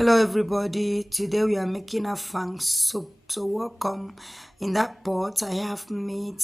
hello everybody. Today we are making afang soup. So welcome. In that pot i have meat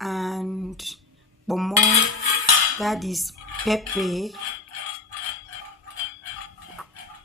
and bomo that is pepper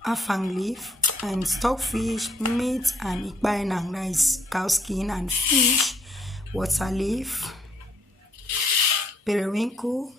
afang leaf and stockfish meat and ikpainang rice cow skin and fish water leaf periwinkle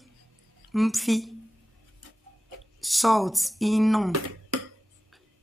mfi salt inon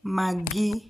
maggi.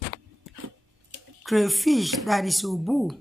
Crayfish that is ubu.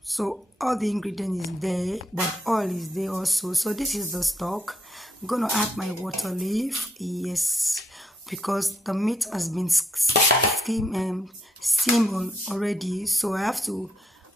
So all the ingredient is there but oil is there also. So this is the stock. I'm gonna add my water leaf yes because the meat has been steam um, steamed already. So i have to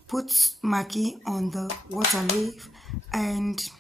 put maggi on the water leaf and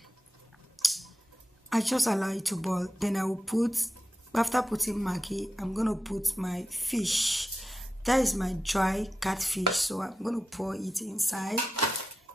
I just allow it to boil. Then I will put, after putting maggi, I'm going to put my fish. That is my dry catfish. So I'm going to pour it inside.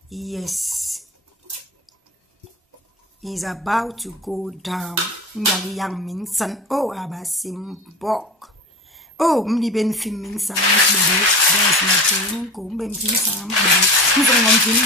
Yes. It's about to go down. Yang minsan. Oh, abasimbok. Oh, mli ben film minsan. There's my training. Kung ben film minsan. Mufang ngom film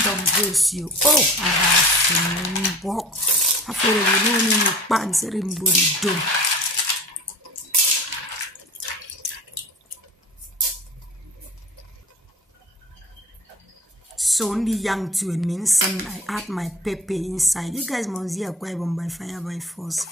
afere wenene mukpanisere mborido so only young to means and I add my pepper inside. You guys must hear quite by fire by force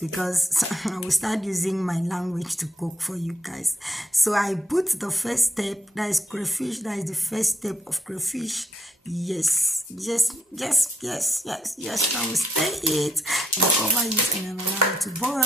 because I will start using my language to cook for you guys. So I put the first step, that is crayfish, that is the first step of crayfish. Yes, yes, yes, yes, yes, yes. I will stir it and cover it and allow it to boil.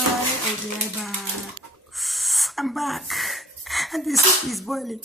I'm back. and the soup is boiling.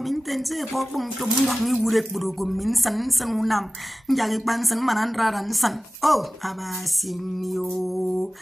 Mintense pokong tumungang iwurek burugum min san san unam. Njagi pan san manan raran san. Oh, abasimio.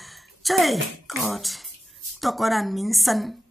Che, God. Tokoran min san.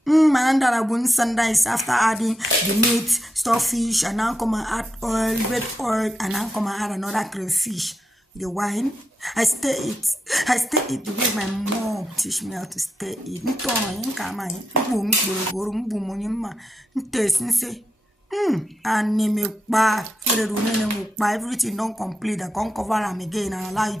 Manandara bun sunrise after adding the meat, stockfish, and now come add oil, red oil, and now come add another crayfish. The wine, I stir it. I stir it the way my mom teach me how to stir it. Ntọrọ yin ka ma yin. Mgbu m gborogoro mgbu m onye mma. Ntesi nse. Hmm. And me pa fere runene mu pa everything don complete. I come cover am again and allow it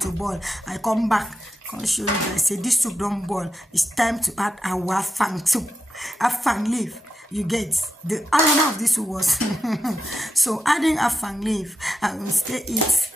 to boil. I come back. Come show you guys. Say this soup don boil. It's time to add our fang soup. Afang leaf. You get the aroma of this was so adding afang leaf. I will stir it,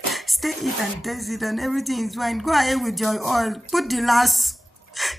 stir it and taste it, and everything is fine. Go ahead with your oil. Put the last,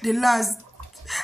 the last,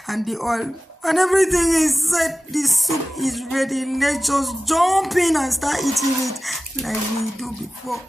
and the oil and everything is set the soup is ready let's just jump in and start eating it like we do before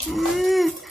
mm.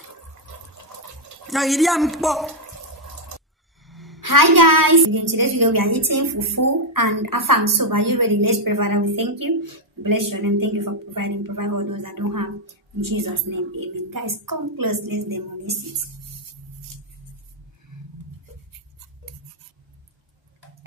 Hi guys! In today's video we are eating fufu and afang soup. Are you ready? Let's prepare and we thank you. Bless your name. Thank you for providing. Provide for those that don't have. In Jesus' name, amen. Guys, come close. Let's.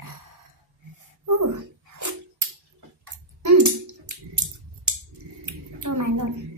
Ooh. Mm. Oh my lord.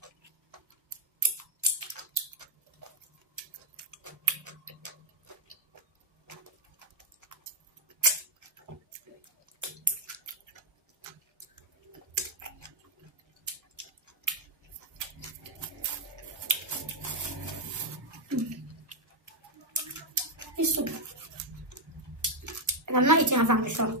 I'm not eating afang before.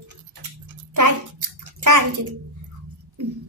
Try. Try eat it. Mm.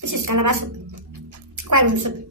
This is Calabar soup. Quite soup. Thank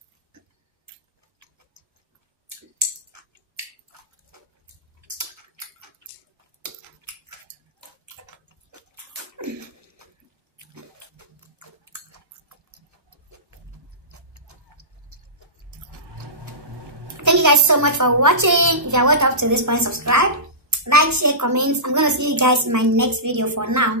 you guys so much for watching. If you are well up to this point, subscribe, like, share, comments. I'm gonna see you guys in my next video for now.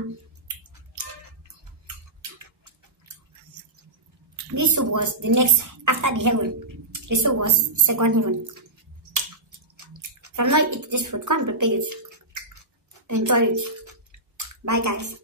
This was the next after the heaven. This was second heaven. If I'm not eat this food, come prepare it. Enjoy it. Bye guys.